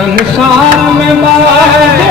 संसार में बाजे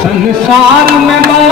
संसार में बाजे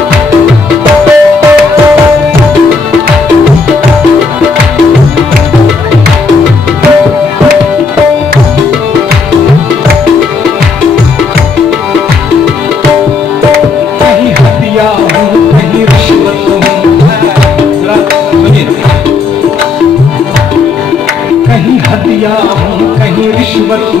कहीं हदिया हूँ कहीं रिश्वत हूँ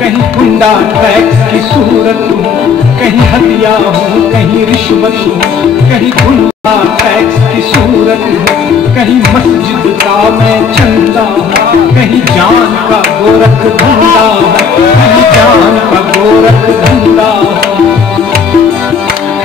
कहीं गुंडा टैक्स की सूरत हूँ कहीं हदिया हूँ कहीं रिश्वत हूँ कहीं गुंडा टैक्स की सूरत हूँ कहीं मस्जिद का मैं चंदा, कहीं जान का गोरख धंधा, कहीं जान का गोरख धंधा।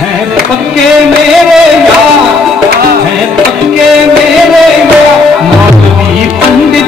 है पक्के मेरे यार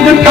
पंडित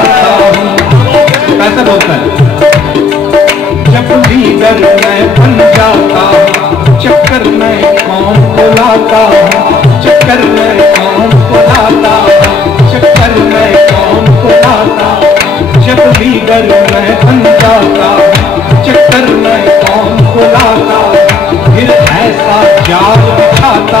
कौन को लाता हूँ, फिर ऐसा जाल बिछाता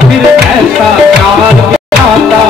फिर ऐसा जाल बिछाता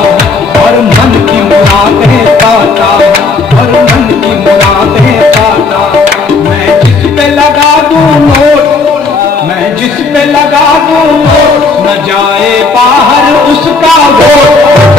और मन की मुरादें पाता और मन की मुरादें पाता मैं जिस पे लगा दूँ नोट, मैं जिस पे लगा दूँ नोट, न जाए बाहर उसका वोट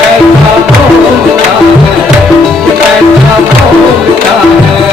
कैसा कि कैसा बोलता है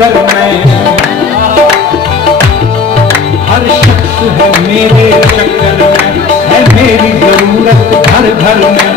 कर मैं। हर शख्स है मेरे चक्कर में, है मेरी ज़रूरत घर घर में।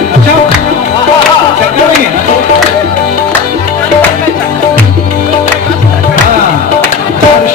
हाँ।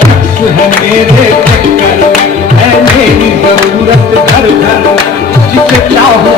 शख्स है मेरे चक्कर में, है मेरी ज़रूरत घर घर जिसे चाहो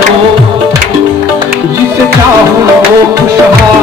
जिसे चाहो वो खुशहाल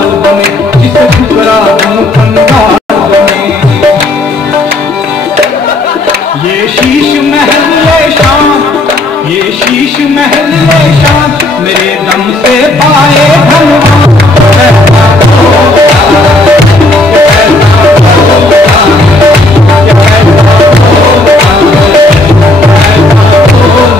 मेरे दम से पाए।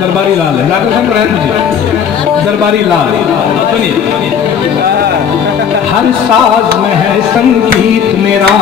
दरबारी लाल है। लाकर हम रहने दीजिए दरबारी लाल। सुनिए। हर साज में है संगीत मेरा।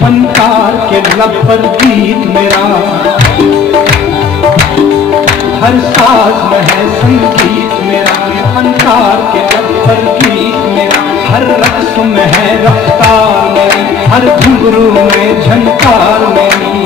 फनकार के लब पर गीत मेरा। हर साज में है संगीत मेरा। फनकार के लब पर गीत मेरा। हर रक्स में है रफ्तार मेरी। हर घुंघरू में झनकार मेरी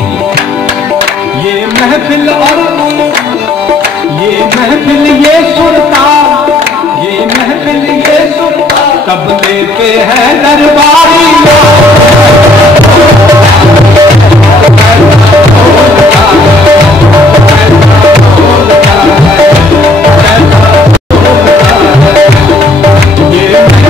ये महफिल और ये महफिल ये सुरता, ये महफिल ये सुरता। तब लेते हैं दरबारी